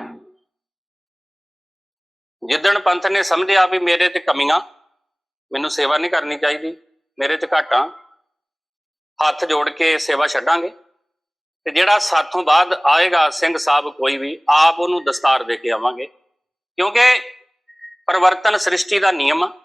ਜਿੱਦਣ ਪੰਥ ਨੇ ਸਮਝਿਆ ਵੀ ਮੇਰੇ ਤੇ ਕਮੀਆਂ ਮੈਨੂੰ ਸੇਵਾ ਨਹੀਂ ਕਰਨੀ ਚਾਹੀਦੀ। ਮੇਰੇ ਤੇ ਘਾਟਾਂ। ਹੱਥ ਜੋੜ ਕੇ ਸੇਵਾ ਛੱਡਾਂਗੇ। ਤੇ ਜਿਹੜਾ ਸਾਥੋਂ ਬਾਅਦ ਆਏਗਾ ਸਿੰਘ ਸਾਹਿਬ ਕੋਈ ਵੀ, ਆਪ ਉਹਨੂੰ ਦਸਤਾਰ ਦੇ ਕੇ ਆਵਾਂਗੇ। ਕਿਉਂਕਿ ਪਰਿਵਰਤਨ ਸ੍ਰਿਸ਼ਟੀ ਦਾ ਨਿਯਮ ਆ।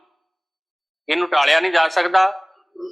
ਇਹਨੂੰ ਟਾਲਿਆ ਨਹੀਂ ਜਾ ਸਕਦਾ।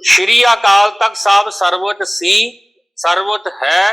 ਸ਼੍ਰੀ ਅਕਾਲ ਤਖਤ ਸਾਹਿਬ ਸਰਵਉੱਚ ਸੀ, ਸਰਵਉੱਚ ਹੈ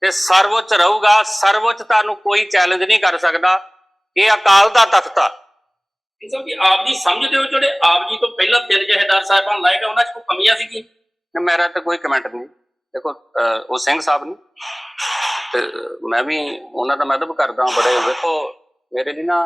ਤੇ ਸਰਵਉੱਚ ਰਹੂਗਾ। ਸਰਵਉੱਚ ਤੁਹਾਨੂੰ ਕੋਈ ਚੈਲੰਜ ਨਹੀਂ ਕਰ ਸਕਦਾ। ਇਹ ਅਕਾਲ ਦਾ ਤਖਤ ਆ। ਸਿੰਘ ਸਾਹਿਬ ਜੀ ਆਪ ਜੀ ਸਮਝਦੇ ਹੋ ਜਿਹੜੇ ਆਪ ਜੀ ਤੋਂ ਪਹਿਲਾਂ ਤਿੰਨ ਜਹੇਦਾਰ ਸਾਹਿਬਾਨ ਲਾਏਗਾ ਉਹਨਾਂ 'ਚ ਕੋਈ ਕਮੀਆਂ ਸੀ ਕੀ ਤੇ ਮੇਰਾ ਤਾਂ ਕੋਈ ਕਮੈਂਟ ਨਹੀਂ। ਦੇਖੋ ਉਹ ਸਿੰਘ ਸਾਹਿਬ ਨੇ। ਤੇ ਮੈਂ ਵੀ ਉਹਨਾਂ ਦਾ ਮਦਦ ਕਰਦਾ ਬੜੇ। ਵੇਖੋ, ਮੇਰੇ ਲਈ ਨਾ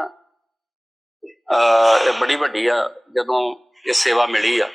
ਇਹ ਬੜੀ ਵੱਡੀ ਆ, ਜਦੋਂ ਇਹ ਸੇਵਾ ਮਿਲੀ ਆ।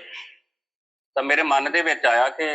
ਤਾਂ ਮੇਰੇ ਮਨ ਦੇ ਵਿੱਚ ਆਇਆ ਕਿ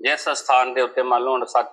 ਜਿਸ ਸਥਾਨ ਦੇ ਉੱਤੇ ਮੰਨ ਲਓ ਹੁਣ ਸੱਚ,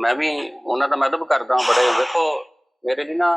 ਮੈਂ ਵੀ ਉਹਨਾਂ ਦਾ ਮਦਦ ਕਰਦਾ ਬੜੇ। ਵੇਖੋ, ਮੇਰੇ ਲਈ ਨਾ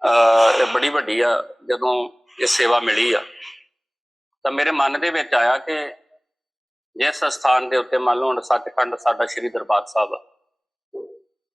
ਇਹ ਬੜੀ ਵੱਡੀ ਆ, ਜਦੋਂ ਇਹ ਸੇਵਾ ਮਿਲੀ ਆ। ਤਾਂ ਮੇਰੇ ਮਨ ਦੇ ਵਿੱਚ ਆਇਆ ਕਿ ਜਿਸ ਸਥਾਨ ਦੇ ਉੱਤੇ ਮੰਨ ਲਓ ਹੁਣ ਸੱਚਖੰਡ ਸਾਡਾ ਸ੍ਰੀ ਦਰਬਾਰ ਸਾਹਿਬ ਆ,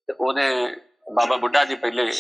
ਤੇ ਉਹਦੇ ਬਾਬਾ ਬੁੱਢਾ ਜੀ ਪਹਿਲੇ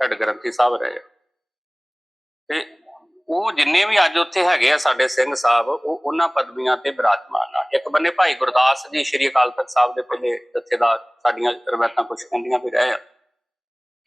ਹੈਡ ਗ੍ਰੰਥੀ ਸਾਹਿਬ ਰਹੇ ਆ। ਤੇ ਉਹ ਜਿੰਨੇ ਵੀ ਅੱਜ ਉੱਥੇ ਹੈਗੇ ਆ ਸਾਡੇ ਸਿੰਘ ਸਾਹਿਬ, ਉਹ ਉਹਨਾਂ ਪਦਵੀਆਂ ਤੇ ਬਿਰਾਜਮਾਨ ਆ। ਇੱਕ ਬੰਨੇ ਭਾਈ ਗੁਰਦਾਸ ਜੀ ਸ੍ਰੀ ਅਕਾਲ ਤਖਤ ਸਾਹਿਬ ਦੇ ਪਹਿਲੇ ਜਥੇਦਾਰ ਸਾਡੀਆਂ ਰਵਾਇਤਾਂ ਕੁਝ ਕਹਿੰਦੀਆਂ ਵੀ ਰਹੇ ਆ।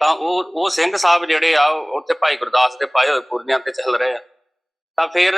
ਤਾਂ ਉਹ ਉਹ ਸਿੰਘ ਸਾਹਿਬ ਜਿਹੜੇ ਆ ਉਹ ਉੱਥੇ ਭਾਈ ਗੁਰਦਾਸ ਦੇ ਪਾਏ ਹੋਏ ਪੂਰਨਿਆਂ ਤੇ ਚੱਲ ਰਹੇ ਆ। ਤਾਂ ਫਿਰ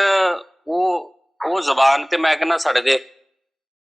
ਉਹ ਉਹ ਜ਼ੁਬਾਨ ਤੇ ਮੈਂ ਕਹਿੰਦਾ ਸਾਡੇ ਦੇ,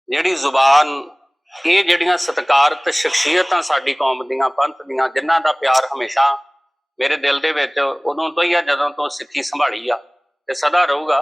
ਜਿਹੜੀ ਜ਼ੁਬਾਨ, ਇਹ ਜਿਹੜੀਆਂ ਸਤਿਕਾਰਤ ਸ਼ਖਸੀਅਤਾਂ ਸਾਡੀ ਕੌਮ ਦੀਆਂ, ਪੰਥ ਦੀਆਂ, ਜਿਨ੍ਹਾਂ ਦਾ ਪਿਆਰ ਹਮੇਸ਼ਾ ਮੇਰੇ ਦਿਲ ਦੇ ਵਿੱਚ ਉਦੋਂ ਤੋਂ ਹੀ ਆ, ਜਦੋਂ ਤੋਂ ਸਿੱਖੀ ਸੰਭਾਲੀ ਆ, ਤੇ ਸਦਾ ਰਹੂਗਾ।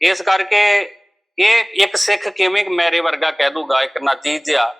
ਇਸ ਕਰਕੇ ਇਹ ਇੱਕ ਸਿੱਖ ਕਿਵੇਂ ਮੇਰੇ ਵਰਗਾ ਕਹਿ ਦੂਗਾ, ਇੱਕ ਨਾਚੀਜ਼ ਆ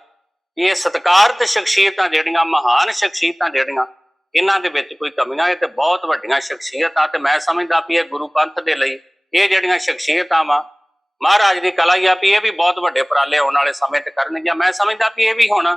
ਇਹ ਸਤਿਕਾਰਤ ਸ਼ਖਸੀਅਤਾਂ ਜਿਹੜੀਆਂ, ਮਹਾਨ ਸ਼ਖਸੀਅਤਾਂ ਜਿਹੜੀਆਂ ਇਹਨਾਂ ਦੇ ਵਿੱਚ ਕੋਈ ਕਮੀਆਂ ਇਹ ਤੇ ਬਹੁਤ ਵੱਡੀਆਂ ਸ਼ਖਸੀਅਤਾਂ ਤੇ ਮੈਂ ਸਮਝਦਾ ਵੀ ਇਹ ਗੁਰੂ ਪੰਥ ਦੇ ਲਈ ਇਹ ਜਿਹੜੀਆਂ ਸ਼ਖਸੀਅਤਾਂ ਵਾ ਮਹਾਰਾਜ ਦੀ ਕਲਾ ਹੀ ਆ ਵੀ ਇਹ ਵੀ ਬਹੁਤ ਵੱਡੇ ਉਪਰਾਲੇ ਆਉਣ ਵਾਲੇ ਸਮੇਂ ਤੇ ਕਰਨਗੀਆਂ। ਮੈਂ ਸਮਝਦਾ ਵੀ ਇਹ ਵੀ ਹੁਣ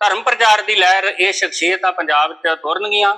ਧਰਮ ਪ੍ਰਚਾਰ ਦੀ ਲਹਿਰ ਇਹ ਸ਼ਖਸੀਅਤਾਂ ਪੰਜਾਬ 'ਚ ਤੁਰਨਗੀਆਂ।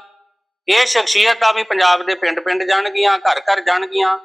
ਇਹ ਸ਼ਖਸੀਅਤਾਂ ਵੀ ਪੰਜਾਬ ਦੇ ਪਿੰਡ-ਪਿੰਡ ਜਾਣਗੀਆਂ, ਘਰ-ਘਰ ਜਾਣਗੀਆਂ।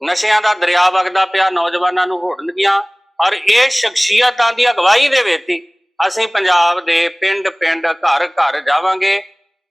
ਨਸ਼ਿਆਂ ਦਾ ਦਰਿਆ ਵਗਦਾ ਪਿਆ, ਨੌਜਵਾਨਾਂ ਨੂੰ ਹੋੜਨਗੀਆਂ ਔਰ ਇਹ ਸ਼ਖਸੀਅਤਾਂ ਦੀ ਅਗਵਾਈ ਦੇ ਵਿੱਚ ਹੀ ਅਸੀਂ ਪੰਜਾਬ ਦੇ ਪਿੰਡ-ਪਿੰਡ, ਘਰ-ਘਰ ਜਾਵਾਂਗੇ।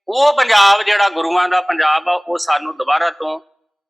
ਉਹ ਪੰਜਾਬ ਜਿਹੜਾ ਗੁਰੂਆਂ ਦਾ ਪੰਜਾਬ ਆ, ਉਹ ਸਾਨੂੰ ਦੁਬਾਰਾ ਤੋਂ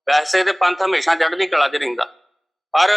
ਵੈਸੇ ਤੇ ਪੰਥ ਹਮੇਸ਼ਾ ਚੜ੍ਹਦੀ ਕਲਾ 'ਚ ਰਹਿੰਦਾ। ਪਰ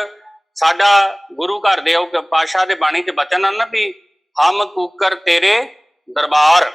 ਸਾਡਾ ਗੁਰੂ ਘਰ ਦੇ ਉਹ ਪਾਸ਼ਾ ਦੇ ਬਾਣੀ 'ਚ ਬਚਨ ਆ ਨਾ ਵੀ, ਹਮ ਕੂਕਰ ਤੇਰੇ ਦਰਬਾਰ।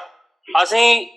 ਅਸੀਂ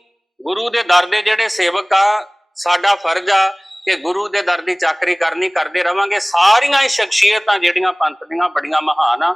ਗੁਰੂ ਦੇ ਦਰ ਦੇ ਜਿਹੜੇ ਸੇਵਕ ਆ, ਸਾਡਾ ਫਰਜ਼ ਆ ਕਿ ਗੁਰੂ ਦੇ ਦਰ ਦੀ ਚਾਕਰੀ ਕਰਨੀ, ਕਰਦੇ ਰਵਾਂਗੇ। ਸਾਰੀਆਂ ਹੀ ਸ਼ਖਸੀਅਤਾਂ ਜਿਹੜੀਆਂ ਪੰਥ ਦੀਆਂ ਬੜੀਆਂ ਮਹਾਨ ਆ,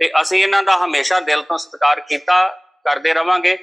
ਤੇ ਅਸੀਂ ਇਹਨਾਂ ਦਾ ਹਮੇਸ਼ਾ ਦਿਲ ਤੋਂ ਸਤਿਕਾਰ ਕੀਤਾ, ਕਰਦੇ ਰਵਾਂਗੇ।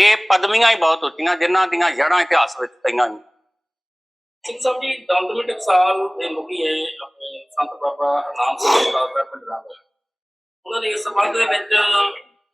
ਇਹ ਪਦਵੀਆਂ ਹੀ ਬਹੁਤ ਉੱਚੀਆਂ ਜਿਨ੍ਹਾਂ ਦੀਆਂ ਜੜ੍ਹਾਂ ਇਤਿਹਾਸ ਵਿੱਚ ਪਈਆਂ ਨੇ ਸਿੰਘ ਸਾਹਿਬ ਜੀ ਦੰਦਮੀ ਟਕਸਾਲ ਦੇ ਮੁਖੀ ਹੈ ਆਪਣੇ ਸੰਤ ਬਾਬਾ ਨਾਮ ਸਿੰਘ ਦਾ ਪੰਜਾਬ ਉਹਨਾਂ ਨੇ ਇਸ ਸੰਬੰਧ ਦੇ ਵਿੱਚ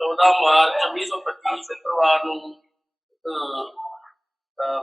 14 ਮਾਰਚ 2025 ਸ਼ੁੱਕਰਵਾਰ ਨੂੰ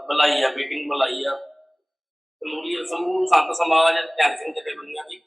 ਬੁਲਾਈ ਆ, ਮੀਟਿੰਗ ਬੁਲਾਈ ਆ। ਸਮੂਲੀ, ਸਮੂਹ ਸੰਤ ਸਮਾਜ, ਧਿਆਨ ਸਿੰਘ ਜਥੇਬੰਦੀਆਂ ਦੀ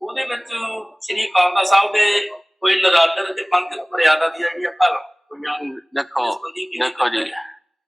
ਉਹਦੇ ਵਿੱਚ ਸ਼੍ਰੀ ਅਕਾਲ ਸਾਹਿਬ ਦੇ ਕੋਈ ਨਰਾਦਰ ਤੇ ਪੰਥਕ ਮਰਿਆਦਾ ਦੀ ਜਿਹੜੀਆਂ ਭਾਲਾਂ ਹੋਈਆਂ ਦੇਖੋ ਦੇਖੋ ਜੀ।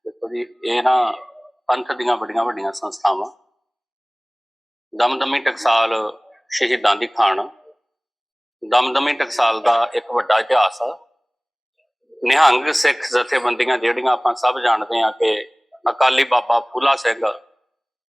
ਦੇਖੋ ਜੀ ਇਹ ਨਾ ਪੰਥ ਦੀਆਂ ਬੜੀਆਂ ਵੱਡੀਆਂ ਸੰਸਥਾਵਾਂ। ਦਮਦਮੀ ਟਕਸਾਲ ਸ਼ਹੀਦਾਂ ਦੀ ਖਾਣ। ਦਮਦਮੀ ਟਕਸਾਲ ਦਾ ਇੱਕ ਵੱਡਾ ਇਤਿਹਾਸ। ਆ ਨਿਹੰਗ ਸਿੱਖ ਜਥੇਬੰਦੀਆਂ ਜਿਹੜੀਆਂ ਆਪਾਂ ਸਭ ਜਾਣਦੇ ਆ ਕਿ ਅਕਾਲੀ ਬਾਬਾ ਫੂਲਾ ਸਿੰਘ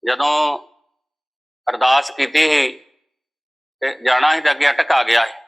ਜਦੋਂ ਅਰਦਾਸ ਕੀਤੀ ਸੀ ਤੇ ਜਾਣਾ ਸੀ ਤੇ ਅੱਗੇ ਅਟਕ ਆ ਗਿਆ ਸੀ।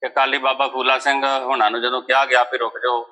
ਕਿ ਅਕਾਲੀ ਬਾਬਾ ਫੂਲਾ ਸਿੰਘ ਹੁਣਾਂ ਨੂੰ ਜਦੋਂ ਕਿਹਾ ਗਿਆ ਵੀ ਰੁਕ ਜਾਓ।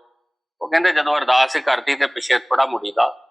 ਉਹ ਕਹਿੰਦੇ, ਜਦੋਂ ਅਰਦਾਸ ਕਰਦੀ ਤੇ ਪਿੱਛੇ ਥੋੜਾ ਮੁੜੀਦਾ।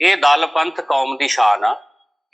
ਇਹ ਦਲ ਪੰਥ ਕੌਮ ਦੀ ਸ਼ਾਨ ਆ।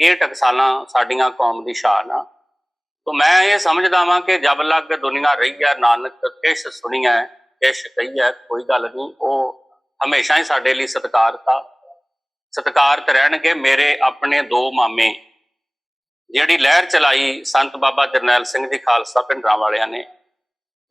ਇਹ ਟਕਸਾਲਾਂ ਸਾਡੀਆਂ ਕੌਮ ਦੀ ਸ਼ਾਨ ਆ। ਤੋ ਮੈਂ ਇਹ ਸਮਝਦਾ ਵਾਂ ਕਿ ਜਬ ਲੱਗ ਦੁਨੀਆ ਰਹੀ ਹੈ, ਨਾਨਕ ਕਿਛ ਸੁਣੀਐ ਕਿਛ ਕਹੀਐ, ਕੋਈ ਗੱਲ ਨਹੀਂ। ਉਹ ਹਮੇਸ਼ਾ ਹੀ ਸਾਡੇ ਲਈ ਸਤਿਕਾਰਤਾ ਸਤਿਕਾਰਤ ਰਹਿਣਗੇ ਮੇਰੇ ਆਪਣੇ ਦੋ ਮਾਮੇ। ਜਿਹੜੀ ਲਹਿਰ ਚਲਾਈ ਸੰਤ ਬਾਬਾ ਜਰਨੈਲ ਸਿੰਘ ਜੀ ਖਾਲਸਾ ਪਿੰਡਰਾਂ ਵਾਲਿਆਂ ਨੇ।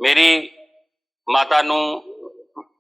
ਮੇਰੀ ਮਾਤਾ ਨੂੰ,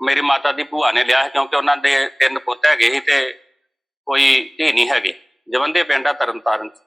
ਮੇਰੀ ਮਾਤਾ ਦੀ ਭੂਆ ਨੇ ਲਿਆ ਕਿਉਂਕਿ ਉਹਨਾਂ ਦੇ ਤਿੰਨ ਪੁੱਤ ਹੈਗੇ ਸੀ ਤੇ ਕੋਈ ਧੀ ਨਹੀਂ ਹੈਗੀ। ਜਵੰਦੇ ਪਿੰਡ ਆ ਤਰਨਤਾਰਨ ਚ।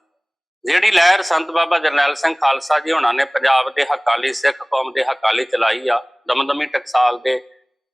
ਜਿਹੜੀ ਲਹਿਰ ਸੰਤ ਬਾਬਾ ਜਰਨੈਲ ਸਿੰਘ ਖਾਲਸਾ ਜੀ ਹੋਣਾ ਨੇ ਪੰਜਾਬ ਦੇ ਹਕਾਲੀ ਸਿੱਖ ਕੌਮ ਦੇ ਹਕਾਲੀ ਚਲਾਈ ਆ, ਦਮਦਮੀ ਟਕਸਾਲ ਦੇ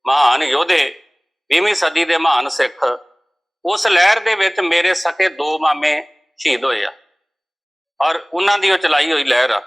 ਮਹਾਨ ਯੋਧੇ 20ਵੀਂ ਸਦੀ ਦੇ ਮਹਾਨ ਸਿੱਖ, ਉਸ ਲਹਿਰ ਦੇ ਵਿੱਚ ਮੇਰੇ ਸਕੇ ਦੋ ਮਾਮੇ ਸ਼ਹੀਦ ਹੋਏ ਆ। ਔਰ ਉਹਨਾਂ ਦੀ ਉਹ ਚਲਾਈ ਹੋਈ ਲਹਿਰ ਆ।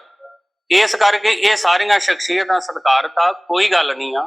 ਇਸ ਕਰਕੇ ਇਹ ਸਾਰੀਆਂ ਸ਼ਖਸੀਅਤਾਂ ਸਤਿਕਾਰਤ ਕੋਈ ਗੱਲ ਨਹੀਂ ਆ।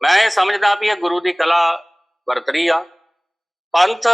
ਮੈਂ ਇਹ ਸਮਝਦਾ ਵੀ ਇਹ ਗੁਰੂ ਦੀ ਕਲਾ ਵਰਤਰੀ ਆ। ਪੰਥ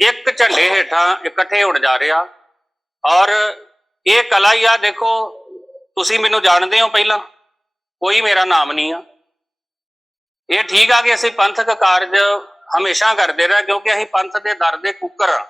ਇੱਕ ਝੰਡੇ ਹੇਠਾਂ ਇਕੱਠੇ ਹੋਣ ਜਾ ਰਿਹਾ ਔਰ ਇਹ ਕਲਾ ਹੀ ਆ, ਦੇਖੋ, ਤੁਸੀਂ ਮੈਨੂੰ ਜਾਣਦੇ ਹੋ ਪਹਿਲਾਂ, ਕੋਈ ਮੇਰਾ ਨਾਮ ਨਹੀਂ ਆ। ਇਹ ਠੀਕ ਆ ਕਿ ਅਸੀਂ ਪੰਥਕ ਕਾਰਜ ਹਮੇਸ਼ਾ ਕਰਦੇ ਰਹੇ, ਕਿਉਂਕਿ ਅਸੀਂ ਪੰਥ ਦੇ ਦਰ ਦੇ ਕੁੱਕਰ ਆ।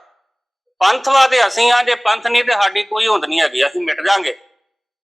ਪੰਥਵਾਦੇ ਅਸੀਂ ਆ, ਜੇ ਪੰਥ ਨਹੀਂ ਤੇ ਸਾਡੀ ਕੋਈ ਹੋਂਦ ਨਹੀਂ ਹੈਗੀ, ਅਸੀਂ ਮਿਟ ਜਾਾਂਗੇ।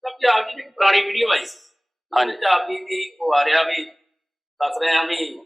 ਸਭ ਜੀ ਆਪ ਜੀ ਦੀ ਇੱਕ ਪੁਰਾਣੀ ਵੀਡੀਓ ਆਈ ਸੀ। ਹਾਂਜੀ। ਹਾਂਜੀ ਆਪ ਜੀ ਦੀ ਕੁਆਰਿਆ ਵੀ ਦੱਸ ਰਹੇ ਆ ਵੀ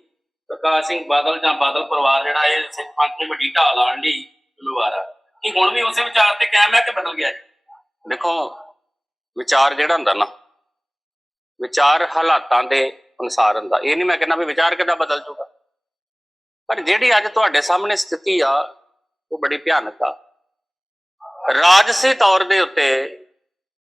ਪ੍ਰਕਾਸ਼ ਸਿੰਘ ਬਾਦਲ ਜਾਂ ਬਾਦਲ ਪਰਿਵਾਰ ਜਿਹੜਾ ਇਹ ਸਿੱਖ ਪੰਥ ਨੂੰ ਵੱਡੀ ਢਾਲ ਆਉਣ ਲਈ ਜ਼ਿੰਮੇਵਾਰ ਆ। ਕੀ ਹੁਣ ਵੀ ਉਸੇ ਵਿਚਾਰ ਤੇ ਕਾਇਮ ਹੈ ਕਿ ਬਦਲ ਗਿਆ ਜੀ? ਦੇਖੋ ਵਿਚਾਰ ਜਿਹੜਾ ਹੁੰਦਾ ਨਾ ਵਿਚਾਰ ਹਾਲਾਤਾਂ ਦੇ ਅਨੁਸਾਰ ਹੁੰਦਾ। ਇਹ ਨਹੀਂ ਮੈਂ ਕਹਿੰਦਾ ਵੀ ਵਿਚਾਰ ਕਿੱਦਾਂ ਬਦਲ ਜੂਗਾ। ਪਰ ਜਿਹੜੀ ਅੱਜ ਤੁਹਾਡੇ ਸਾਹਮਣੇ ਸਥਿਤੀ ਆ ਉਹ ਬੜੀ ਭਿਆਨਕ ਆ। ਰਾਜਸੀ ਤੌਰ ਦੇ ਉੱਤੇ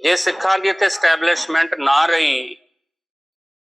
ਜੇ ਸਿੱਖਾਂ ਦੀ ਇੱਥੇ ਸਟੈਬਲਿਸ਼ਮੈਂਟ ਨਾ ਰਹੀ,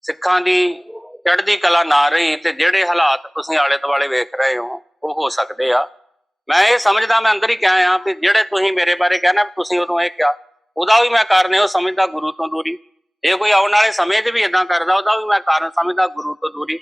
ਸਿੱਖਾਂ ਦੀ ਚੜ੍ਹਦੀ ਕਲਾ ਨਾ ਰਹੀ, ਤੇ ਜਿਹੜੇ ਹਾਲਾਤ ਤੁਸੀਂ ਆਲੇ ਦੁਆਲੇ ਵੇਖ ਰਹੇ ਹੋ, ਉਹ ਹੋ ਸਕਦੇ ਆ। ਮੈਂ ਇਹ ਸਮਝਦਾ, ਮੈਂ ਅੰਦਰ ਹੀ ਕਿਹਾ ਆ ਕਿ ਜਿਹੜੇ ਤੁਸੀਂ ਮੇਰੇ ਬਾਰੇ ਕਹਿਣਾ, ਤੁਸੀਂ ਉਦੋਂ ਇਹ ਕਿਹਾ। ਉਹਦਾ ਵੀ ਮੈਂ ਕਾਰਨ ਇਹੋ ਸਮਝਦਾ ਗੁਰੂ ਤੋਂ ਦੂਰੀ। ਜੇ ਕੋਈ ਆਉਣ ਵਾਲੇ ਸਮੇਂ 'ਚ ਵੀ ਇਦਾਂ ਕਰਦਾ, ਉਹਦਾ ਵੀ ਮੈਂ ਕਾਰਨ ਸਮਝਦਾ ਗੁਰੂ ਤੋਂ ਦੂਰੀ।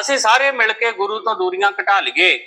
ਅਸੀਂ ਸਾਰੇ ਮਿਲ ਕੇ ਗੁਰੂ ਤੋਂ ਦੂਰੀਆਂ ਘਟਾ ਲਈਏ,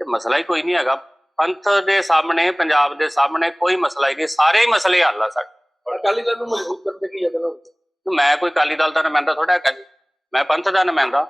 ਤੇ ਮਸਲਾ ਹੀ ਕੋਈ ਨਹੀਂ ਹੈਗਾ। ਪੰਥ ਦੇ ਸਾਹਮਣੇ, ਪੰਜਾਬ ਦੇ ਸਾਹਮਣੇ ਕੋਈ ਮਸਲਾ ਹੀ ਨਹੀਂ, ਸਾਰੇ ਹੀ ਮਸਲੇ ਹੱਲ ਆ ਸਾਡੇ। ਅਕਾਲੀ ਦਲ ਨੂੰ ਮਜ਼ਬੂਤ ਕਰਨ ਦੇ ਕੀ ਯਤਨ ਹੋਣਗੇ ਮੈਂ ਕੋਈ ਅਕਾਲੀ ਦਲ ਦਾ ਨੁਮਾਇੰਦਾ ਥੋੜਾ ਹੈਗਾ ਜੀ। ਮੈਂ ਪੰਥ ਦਾ ਨੁਮਾਇੰਦਾ।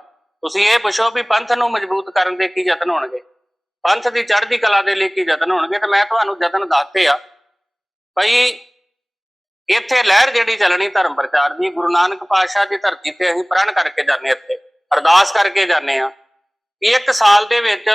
ਤੁਸੀਂ ਇਹ ਪੁੱਛੋ ਵੀ ਪੰਥ ਨੂੰ ਮਜ਼ਬੂਤ ਕਰਨ ਦੇ ਕੀ ਯਤਨ ਹੋਣਗੇ? ਪੰਥ ਦੀ ਚੜ੍ਹਦੀ ਕਲਾ ਦੇ ਲਈ ਕੀ ਯਤਨ ਹੋਣਗੇ? ਤੇ ਮੈਂ ਤੁਹਾਨੂੰ ਯਤਨ ਦੱਸਤੇ ਆ ਭਈ ਇੱਥੇ ਲਹਿਰ ਜਿਹੜੀ ਚੱਲਣੀ ਧਰਮ ਪ੍ਰਚਾਰ ਦੀ, ਗੁਰੂ ਨਾਨਕ ਪਾਤਸ਼ਾਹ ਦੀ ਧਰਤੀ ਤੇ ਅਸੀਂ ਪ੍ਰਣ ਕਰਕੇ ਜਾਂਦੇ ਇੱਥੇ। ਅਰਦਾਸ ਕਰਕੇ ਜਾਂਦੇ ਆ ਕਿ ਇੱਕ ਸਾਲ ਦੇ ਵਿੱਚ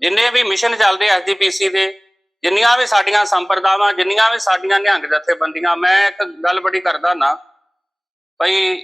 ਜਿੰਨੇ ਵੀ ਮਿਸ਼ਨ ਚੱਲਦੇ ਐਸਜੀਪੀਸੀ ਦੇ ਜਿੰਨੀਆਂ ਵੀ ਸਾਡੀਆਂ ਸੰਪਰਦਾਵਾਂ ਜਿੰਨੀਆਂ ਵੀ ਸਾਡੀਆਂ ਨਿਹੰਗ ਜਥੇਬੰਦੀਆਂ ਮੈਂ ਇੱਕ ਗੱਲ ਬੜੀ ਕਰਦਾ ਨਾ ਭਈ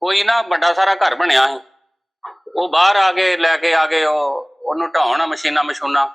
ਕੋਈ ਨਾ ਵੱਡਾ ਸਾਰਾ ਘਰ ਬਣਿਆ ਸੀ। ਉਹ ਬਾਹਰ ਆ ਕੇ ਲੈ ਕੇ ਆ ਗਏ ਉਹ ਉਹਨੂੰ ਢਾਉਣ ਮਸ਼ੀਨਾਂ ਮਸ਼ੂਨਾ।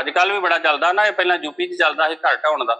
ਅੱਜ ਕੱਲ ਵੀ ਬੜਾ ਚੱਲਦਾ ਨਾ ਇਹ ਪਹਿਲਾਂ ਯੂਪੀ 'ਚ ਚੱਲਦਾ ਸੀ ਘਰ ਢਾਉਣ ਦਾ।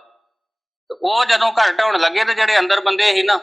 ਤੇ ਉਹ ਜਦੋਂ ਘਰ ਢਾਉਣ ਲੱਗੇ ਤੇ ਜਿਹੜੇ ਅੰਦਰ ਬੰਦੇ ਸੀ ਨਾ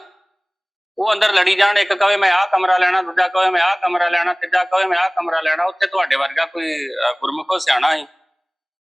ਉਹ ਅੰਦਰ ਲੜੀ ਜਾਣ ਇੱਕ ਕਵੇ ਮੈਂ ਆਹ ਕਮਰਾ ਲੈਣਾ ਦੂਜਾ ਕਵੇ ਮੈਂ ਆਹ ਕਮਰਾ ਲੈਣਾ ਤੀਜਾ ਕਵੇ ਮੈਂ ਆਹ ਕਮਰਾ ਲੈਣਾ ਉੱਥੇ ਤੁਹਾਡੇ ਵਰਗਾ ਕੋਈ ਅਹ, ਗੁਰਮੁਖੋ ਸਿਆਣਾ ਸੀ।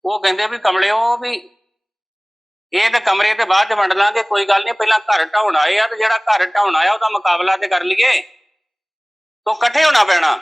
ਉਹ ਕਹਿੰਦੇ ਵੀ ਕਮਲਿਓ ਵੀ ਇਹ ਤੇ ਕਮਰੇ ਤੇ ਬਾਅਦ ਚ ਵੰਡ ਲਾਂਗੇ, ਕੋਈ ਗੱਲ ਨਹੀਂ ਪਹਿਲਾਂ ਘਰ ਢਾਉਣ ਆਏ ਆ ਤੇ ਜਿਹੜਾ ਘਰ ਢਾਉਣ ਆਇਆ ਉਹਦਾ ਮੁਕਾਬਲਾ ਤੇ ਕਰ ਲਈਏ। ਤੋਂ ਇਕੱਠੇ ਹੋਣਾ ਪੈਣਾ।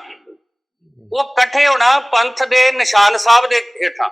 ਉਹ ਇਕੱਠੇ ਹੋਣਾ ਪੰਥ ਦੇ ਨਿਸ਼ਾਨ ਸਾਹਿਬ ਦੇ ਹੇਠਾਂ।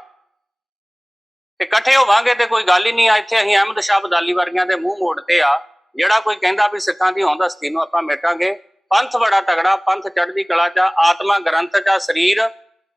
ਤੇ ਇਕੱਠੇ ਹੋਵਾਂਗੇ ਤੇ ਕੋਈ ਗੱਲ ਹੀ ਨਹੀਂ ਆ, ਇੱਥੇ ਅਸੀਂ ਅਹਿਮਦ ਸ਼ਾਹ ਬਦਾਲੀ ਵਰਗਿਆਂ ਦੇ ਮੂੰਹ ਮੋੜਤੇ ਆ। ਜਿਹੜਾ ਕੋਈ ਕਹਿੰਦਾ ਵੀ ਸਿੱਖਾਂ ਦੀ ਹੋਂਦ ਹਸਤੀ ਨੂੰ ਆਪਾਂ ਮੇਟਾਂਗੇ, ਪੰਥ ਬੜਾ ਤਗੜਾ, ਪੰਥ ਚੜ੍ਹਦੀ ਕਲਾ ਚ ਆਤਮਾ ਗ੍ਰੰਥ ਚ ਸਰੀਰ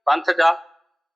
ਪੰਥ ਚ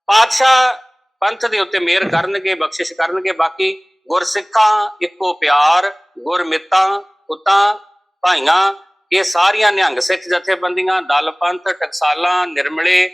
ਪਾਤਸ਼ਾਹ ਪੰਥ ਦੇ ਉੱਤੇ ਮਿਹਰ ਕਰਨਗੇ, ਬਖਸ਼ਿਸ਼ ਕਰਨਗੇ, ਬਾਕੀ ਗੁਰਸਿੱਖਾਂ ਇੱਕੋ ਪਿਆਰ, ਗੁਰਮਿੱਤਾਂ, ਪੁੱਤਾਂ, ਭਾਈਆਂ, ਇਹ ਸਾਰੀਆਂ ਨਿਹੰਗ ਸਿੱਖ ਜਥੇਬੰਦੀਆਂ, ਦਲ ਪੰਥ, ਟਕਸਾਲਾਂ, ਨਿਰਮਲੇ,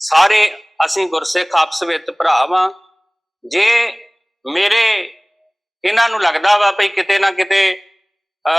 ਸਾਰੇ ਅਸੀਂ ਗੁਰਸਿੱਖ ਆਪਸ ਵਿੱਚ ਭਰਾ ਵਾਂ। ਜੇ ਮੇਰੇ, ਇਹਨਾਂ ਨੂੰ ਲੱਗਦਾ ਵਾ ਭਈ ਕਿਤੇ ਨਾ ਕਿਤੇ ਅ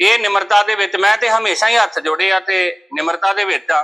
ਇਹ ਨਿਮਰਤਾ ਦੇ ਵਿੱਚ ਮੈਂ ਤੇ ਹਮੇਸ਼ਾ ਹੀ ਹੱਥ ਜੋੜੇ ਆ ਤੇ ਨਿਮਰਤਾ ਦੇ ਵਿੱਚ ਆ।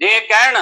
ਜੇ ਕਹਿਣ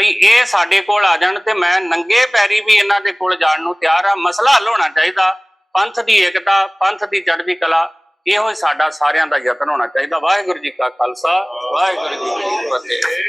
ਭਈ ਇਹ ਸਾਡੇ ਕੋਲ ਆ ਜਾਣ ਤੇ ਮੈਂ ਨੰਗੇ ਪੈਰੀ ਵੀ ਇਹਨਾਂ ਦੇ ਕੋਲ ਜਾਣ ਨੂੰ ਤਿਆਰ ਆ। ਮਸਲਾ ਹੱਲ ਹੋਣਾ ਚਾਹੀਦਾ। ਪੰਥ ਦੀ ਏਕਤਾ, ਪੰਥ ਦੀ ਚੜ੍ਹਦੀ ਕਲਾ, ਇਹੋ ਹੀ ਸਾਡਾ ਸਾਰਿਆਂ ਦਾ ਯਤਨ ਹੋਣਾ ਚਾਹੀਦਾ। ਵਾਹਿਗੁਰੂ ਜੀ ਕਾ ਖਾਲਸਾ, ਵਾਹਿਗੁਰੂ ਜੀ ਕੀ ਫਤਿਹ।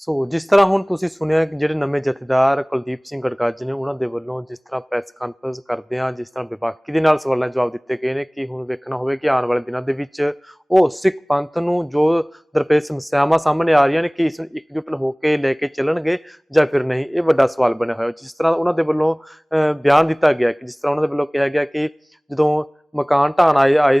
ਸੋ ਜਿਸ ਤਰ੍ਹਾਂ ਹੁਣ ਤੁਸੀਂ ਸੁਣਿਆ ਕਿ ਜਿਹੜੇ ਨਵੇਂ ਜਥੇਦਾਰ ਕੁਲਦੀਪ ਸਿੰਘ ਗੜਗੱਜ ਨੇ ਉਹਨਾਂ ਦੇ ਵੱਲੋਂ ਜਿਸ ਤਰ੍ਹਾਂ ਪ੍ਰੈਸ ਕਾਨਫਰੰਸ ਕਰਦੇ ਆ ਜਿਸ ਤਰ੍ਹਾਂ ਵਿਵਾਕੀ ਦੇ ਨਾਲ ਸਵਾਲਾਂ ਦੇ ਜਵਾਬ ਦਿੱਤੇ ਗਏ ਨੇ ਕਿ ਹੁਣ ਵੇਖਣਾ ਹੋਵੇ ਕਿ ਆਉਣ ਵਾਲੇ ਦਿਨਾਂ ਦੇ ਵਿੱਚ ਉਹ ਸਿੱਖ ਪੰਥ ਨੂੰ ਜੋ ਦਰਪੇਸ਼ ਸਮੱਸਿਆਵਾਂ ਸਾਹਮਣੇ ਆ ਰਹੀਆਂ ਨੇ ਕਿ ਇਸ ਨੂੰ ਇਕਜੁੱਟ ਹੋ ਕੇ ਲੈ ਕੇ ਚੱਲਣਗੇ ਜਾਂ ਫਿਰ ਨਹੀਂ? ਇਹ ਵੱਡਾ ਸਵਾਲ ਬਣਿਆ ਹੋਇਆ। ਜਿਸ ਤਰ੍ਹਾਂ ਉਹਨਾਂ ਦੇ ਵੱਲੋਂ ਅਹ, ਬਿਆਨ ਦਿੱਤਾ ਗਿਆ ਕਿ ਜਿਸ ਤਰ੍ਹਾਂ ਉਹਨਾਂ ਦੇ ਵੱਲੋਂ ਕਿਹਾ ਗਿਆ ਕਿ ਜਦੋਂ ਮਕਾਨ ਢਾਣ ਆਏ ਆਏ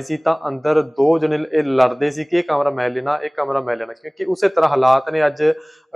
ਸੀ ਤਾਂ ਅੰਦਰ ਦੋ ਜਣੇ ਇਹ ਲੜਦੇ ਸੀ ਕਿ ਇਹ ਕਮਰਾ ਮੈਂ ਲੈਣਾ, ਇਹ ਕਮਰਾ ਮੈਂ ਲੈਣਾ। ਕਿਉਂਕਿ ਉਸੇ ਤਰ੍ਹਾਂ ਹਾਲਾਤ ਨੇ ਅੱਜ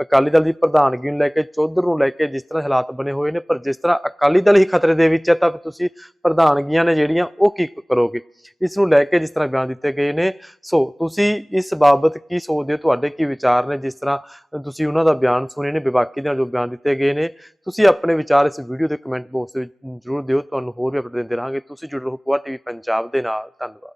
ਅਕਾਲੀ ਦਲ ਦੀ ਪ੍ਰਧਾਨਗੀ ਨੂੰ ਲੈ ਕੇ, ਚੌਧਰ ਨੂੰ ਲੈ ਕੇ ਜਿਸ ਤਰ੍ਹਾਂ ਹਾਲਾਤ ਬਣੇ ਹੋਏ ਨੇ, ਪਰ ਜਿਸ ਤਰ੍ਹਾਂ ਅਕਾਲੀ ਦਲ ਹੀ ਖਤਰੇ ਦੇ ਵਿੱਚ ਹੈ ਤਾਂ ਤੁਸੀਂ ਪ੍ਰਧਾਨਗੀਆਂ ਨੇ ਜਿਹੜੀਆਂ ਉਹ ਕੀ ਕਰੋਗੇ? ਇਸ ਨੂੰ ਲੈ ਕੇ ਜਿਸ ਤਰ੍ਹਾਂ ਬਿਆਨ ਦਿੱਤੇ ਗਏ ਨੇ। ਸੋ ਤੁਸੀਂ ਇਸ ਬਾਬਤ ਕੀ ਸੋਚਦੇ ਹੋ? ਤੁਹਾਡੇ ਕੀ ਵਿਚਾਰ ਨੇ? ਜਿਸ ਤਰ੍ਹਾਂ ਤੁਸੀਂ ਉਹਨਾਂ ਦਾ ਬਿਆਨ ਸੁਣੇ ਨੇ ਵਿਵਾਕੀ ਦੇ ਨਾਲ ਜੋ ਬਿਆਨ ਦਿੱਤੇ ਗਏ ਨੇ, ਤੁਸੀਂ ਆਪਣੇ ਵਿਚਾਰ ਇਸ ਵੀਡੀਓ ਦੇ ਕਮੈਂਟ ਬਾਕਸ ਵਿੱਚ ਜ਼ਰੂਰ ਦਿਓ। ਤੁਹਾਨੂੰ ਹੋਰ ਵੀ ਅਪਡੇਟ ਦਿੰਦੇ ਰਹਾਂਗੇ। ਤੁਸੀਂ ਜੁੜ ਰਹੋ ਪੁਆ ਟੀਵੀ ਪੰਜਾਬ ਦੇ ਨਾਲ। ਧੰਨਵਾਦ।